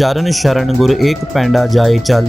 ਚਰਨ ਸ਼ਰਨ ਗੁਰ ਏਕ ਪੈਂਡਾ ਜਾਏ ਚੱਲ,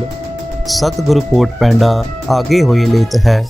ਸਤਿਗੁਰੂ ਕੋਟ ਪੈਂਡਾ ਆਗੇ ਹੋਏ ਲੇਤ ਹੈ।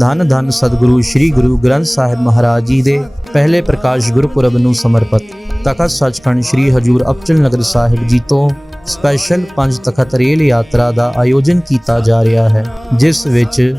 ਧੰਨ ਧੰਨ ਸਤਿਗੁਰੂ ਸ੍ਰੀ ਗੁਰੂ ਗ੍ਰੰਥ ਸਾਹਿਬ ਮਹਾਰਾਜ ਜੀ ਦੇ ਪਹਿਲੇ ਪ੍ਰਕਾਸ਼ ਗੁਰਪੁਰਬ ਨੂੰ ਸਮਰਪਿਤ। ਤਖਤ ਸੱਚਖੰਡ ਸ੍ਰੀ ਹਜੂਰ ਅਪਚਲ ਨਗਰ ਸਾਹਿਬ ਜੀ ਤੋਂ ਸਪੈਸ਼ਲ ਪੰਜ ਤਖਤ ਰੇਲ ਯਾਤਰਾ ਦਾ ਆਯੋਜਨ ਕੀਤਾ ਜਾ ਰਿਹਾ ਹੈ, ਜਿਸ ਵਿੱਚ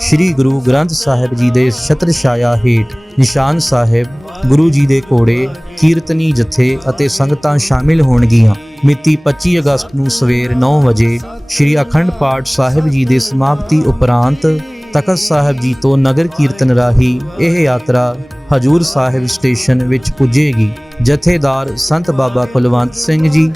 ਸ੍ਰੀ ਗੁਰੂ ਗ੍ਰੰਥ ਸਾਹਿਬ ਜੀ ਦੇ ਛਤਰ ਛਾਇਆ ਹੇਠ ਨਿਸ਼ਾਨ ਸਾਹਿਬ ਗੁਰੂ ਜੀ ਦੇ ਘੋੜੇ ਕੀਰਤਨੀ ਜਥੇ ਅਤੇ ਸੰਗਤਾਂ ਸ਼ਾਮਿਲ ਹੋਣਗੀਆਂ। ਮਿਤੀ 25 ਅਗਸਤ ਨੂੰ ਸਵੇਰ 9 ਵਜੇ ਸ੍ਰੀ ਅਖੰਡ ਪਾਠ ਸਾਹਿਬ ਜੀ ਦੇ ਸਮਾਪਤੀ ਉਪਰੰਤ ਤਖਤ ਸਾਹਿਬ ਜੀ ਤੋਂ ਨਗਰ ਕੀਰਤਨ ਰਾਹੀਂ ਇਹ ਯਾਤਰਾ ਹਜੂਰ ਸਾਹਿਬ ਸਟੇਸ਼ਨ ਵਿੱਚ ਪੁੱਜੇਗੀ। ਜਥੇਦਾਰ ਸੰਤ ਬਾਬਾ ਕੁਲਵੰਤ ਸਿੰਘ ਜੀ,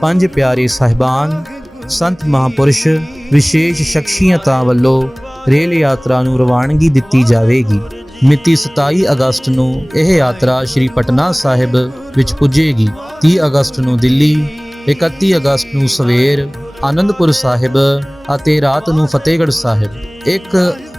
ਪੰਜ ਪਿਆਰੇ ਸਾਹਿਬਾਨ, ਸੰਤ ਮਹਾਪੁਰਸ਼ ਵਿਸ਼ੇਸ਼ ਸ਼ਖਸੀਅਤਾਂ ਵੱਲੋਂ ਰੇਲ ਯਾਤਰਾ ਨੂੰ ਰਵਾਨਗੀ ਦਿੱਤੀ ਜਾਵੇਗੀ। ਮਿਤੀ 27 ਅਗਸਤ ਨੂੰ ਇਹ ਯਾਤਰਾ ਸ਼੍ਰੀ ਪਟਨਾ ਸਾਹਿਬ ਵਿੱਚ ਪੁੱਜੇਗੀ। 30 ਅਗਸਤ ਨੂੰ ਦਿੱਲੀ 31 ਅਗਸਤ ਨੂੰ ਸਵੇਰ, ਆਨੰਦਪੁਰ ਸਾਹਿਬ ਅਤੇ ਰਾਤ ਨੂੰ ਫਤਿਹਗੜ੍ਹ ਸਾਹਿਬ। 1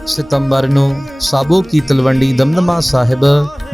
ਸਤੰਬਰ ਨੂੰ ਸਾਬੋ ਕੀ ਤਲਵੰਡੀ ਦਮਦਮਾ ਸਾਹਿਬ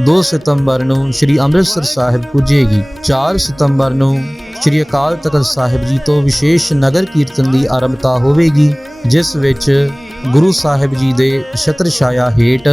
2 ਸਤੰਬਰ ਨੂੰ ਸ਼੍ਰੀ ਅੰਮ੍ਰਿਤਸਰ ਸਾਹਿਬ ਪੁੱਜੇਗੀ। 4 ਸਤੰਬਰ ਨੂੰ ਸ਼੍ਰੀ ਅਕਾਲ ਤਖਤ ਸਾਹਿਬ ਜੀ ਤੋਂ ਵਿਸ਼ੇਸ਼ ਨਗਰ ਕੀਰਤਨ ਦੀ ਆਰੰਭਤਾ ਹੋਵੇਗੀ, ਜਿਸ ਵਿੱਚ ਗੁਰੂ ਸਾਹਿਬ ਜੀ ਦੇ ਛਤਰ ਛਾਇਆ ਹੇਠ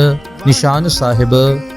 ਨਿਸ਼ਾਨ ਸਾਹਿਬ,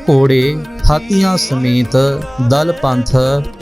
ਘੋੜੇ, ਹਾਥੀਆਂ ਸਮੇਤ ਦਲ, ਪੰਥ,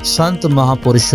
ਸੰਤ ਮਹਾਪੁਰਸ਼,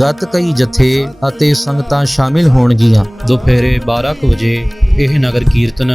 ਗਤ ਕਈ ਜਥੇ ਅਤੇ ਸੰਗਤਾਂ ਸ਼ਾਮਿਲ ਹੋਣਗੀਆਂ। ਦੁਪਹਿਰੇ 12 ਕੁ ਵਜੇ ਇਹ ਨਗਰ ਕੀਰਤਨ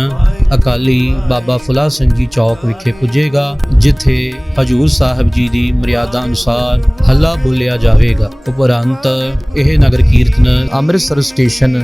ਅਕਾਲੀ ਬਾਬਾ ਫੁਲਾ ਸਿੰਘ ਜੀ ਚੌਕ ਵਿਖੇ ਪੁੱਜੇਗਾ, ਜਿੱਥੇ ਹਜੂਰ ਸਾਹਿਬ ਜੀ ਦੀ ਮਰਿਆਦਾ ਅਨੁਸਾਰ ਹੱਲਾ ਬੋਲਿਆ ਜਾਵੇਗਾ। ਉਪਰੰਤ ਇਹ ਨਗਰ ਕੀਰਤਨ ਅੰਮ੍ਰਿਤਸਰ ਸਟੇਸ਼ਨ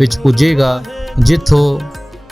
ਵਿੱਚ ਪੁੱਜੇਗਾ, ਜਿੱਥੋਂ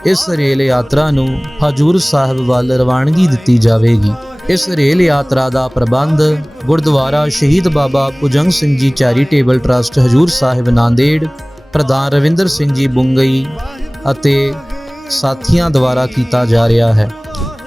ਇਸ ਰੇਲ ਯਾਤਰਾ ਨੂੰ ਹਜੂਰ ਸਾਹਿਬ ਵੱਲ ਰਵਾਨਗੀ ਦਿੱਤੀ ਜਾਵੇਗੀ। ਇਸ ਰੇਲ ਯਾਤਰਾ ਦਾ ਪ੍ਰਬੰਧ ਗੁਰਦੁਆਰਾ ਸ਼ਹੀਦ ਬਾਬਾ ਪੁਜੰਗ ਸਿੰਘ ਜੀ ਚੈਰੀਟੇਬਲ ਟਰਸਟ ਹਜੂਰ ਸਾਹਿਬ ਨਾਂਦੇੜ, ਪ੍ਰਧਾਨ ਰਵਿੰਦਰ ਸਿੰਘ ਜੀ ਬੁੰਗਈ ਅਤੇ ਸਾਥੀਆਂ ਦੁਆਰਾ ਕੀਤਾ ਜਾ ਰਿਹਾ ਹੈ।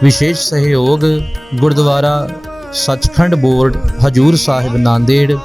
ਵਿਸ਼ੇਸ਼ ਸਹਿਯੋਗ gurdwara Sachkhand board Hazur Sahib Nanded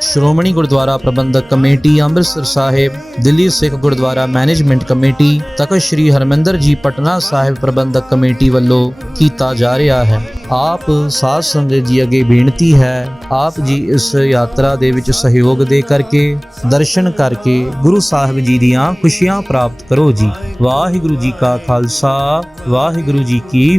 Shiromani Gurdwara Parbandhak committee Amritsar Sahib, Delhi Sikh Gurdwara management committee Takht Sri Harmandar ji Patna Sahib ਪ੍ਰਬੰਧਕ ਕਮੇਟੀ ਵੱਲੋਂ ਕੀਤਾ ਜਾ ਰਿਹਾ ਹੈ। ਆਪ ਸਾਧ ਸੰਗਤ ਜੀ ਅੱਗੇ ਬੇਨਤੀ ਹੈ, ਆਪ ਜੀ ਇਸ ਯਾਤਰਾ ਦੇ ਵਿੱਚ ਸਹਿਯੋਗ ਦੇ ਕਰਕੇ, ਦਰਸ਼ਨ ਕਰਕੇ ਗੁਰੂ ਸਾਹਿਬ ਜੀ ਦੀਆਂ ਖੁਸ਼ੀਆਂ ਪ੍ਰਾਪਤ ਕਰੋ ਜੀ। ਵਾਹਿਗੁਰੂ ਜੀ ਕਾ ਖਾਲਸਾ, ਵਾਹਿਗੁਰੂ ਜੀ ਕੀ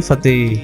ਫਤਿਹ।